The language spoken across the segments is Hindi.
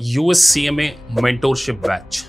US C M A mentorship batch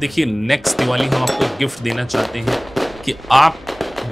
देखिए नेक्स्ट दिवाली हम आपको गिफ्ट देना चाहते हैं कि आप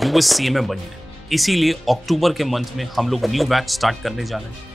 यूएस सी एम ए बन जाए इसीलिए अक्टूबर के मंथ में हम लोग न्यू बैच स्टार्ट करने जा रहे हैं।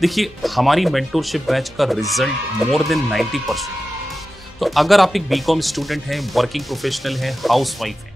देखिए, हमारी मेंटोरशिप बैच का रिज़ल्ट मोर देन 90 परसेंट तो अगर आप एक बीकॉम स्टूडेंट हैं वर्किंग प्रोफेशनल हैं हाउस वाइफ हैं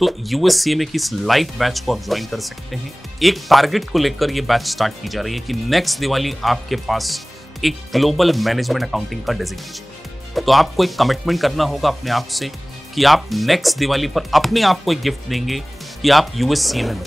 तो यूएस सी एम ए की इस लाइव बैच को आप ज्वाइन कर सकते हैं? एक टारगेट को लेकर ये बैच स्टार्ट की जा रही है कि नेक्स्ट दिवाली आपके पास एक ग्लोबल मैनेजमेंट अकाउंटिंग का डेजिग्नेशन तो आपको एक कमिटमेंट करना होगा अपने आप से कि आप नेक्स्ट दिवाली पर अपने आप को एक गिफ्ट देंगे कि आप यूएस सी एम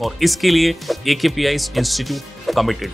और इसके लिए ए के पी आई इंस्टीट्यूट कमिटेड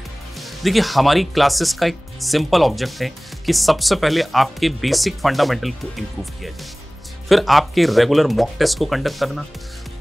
देखिए, हमारी क्लासेस का एक सिंपल ऑब्जेक्ट है कि सबसे पहले आपके बेसिक फंडामेंटल को इम्प्रूव किया जाए। फिर आपके रेगुलर मॉक टेस्ट को कंडक्ट करना,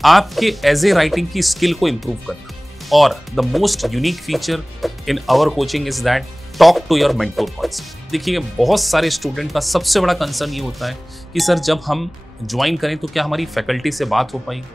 आपके एज ए राइटिंग की स्किल को इम्प्रूव करना। और the most unique feature in our coaching is that talk to your mentor concept देखिए, बहुत सारे स्टूडेंट का सबसे बड़ा कंसर्न ये होता है कि सर, जब हम ज्वाइन करें तो क्या हमारी फैकल्टी से बात हो पाएगी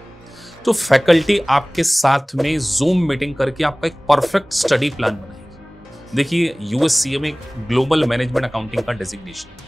तो फैकल्टी आपके साथ में जूम मीटिंग करके आपका एक परफेक्ट स्टडी प्लान बनाएगी। देखिए यूएस में ग्लोबल मैनेजमेंट अकाउंटिंग का डेजिग्नेशन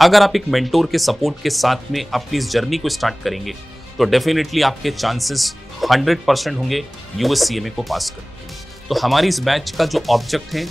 अगर आप एक मेंटोर के सपोर्ट के साथ में अपनी इस जर्नी को स्टार्ट करेंगे तो डेफिनेटली आपके चांसेस 100 परसेंट होंगे यूएस को पास करने तो हमारी इस बैच का जो ऑब्जेक्ट है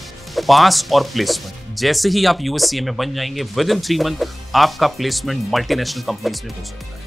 पास और प्लेसमेंट जैसे ही आप यूएस में बन जाएँगे विद इन थ्री मंथ आपका प्लेसमेंट मल्टीनेशनल कंपनीज़ में हो सकता है।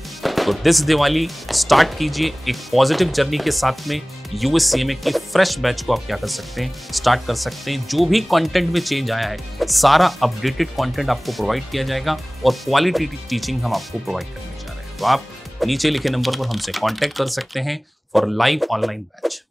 तो दिस दिवाली स्टार्ट कीजिए एक पॉजिटिव जर्नी के साथ में यूएस की फ्रेश बैच को आप क्या कर सकते हैं स्टार्ट कर सकते हैं। जो भी कंटेंट में चेंज आया है, सारा अपडेटेड कंटेंट आपको प्रोवाइड किया जाएगा और क्वालिटी टीचिंग हम आपको प्रोवाइड करने जा रहे हैं। तो आप नीचे लिखे नंबर पर हमसे कांटेक्ट कर सकते हैं फॉर लाइव ऑनलाइन बैच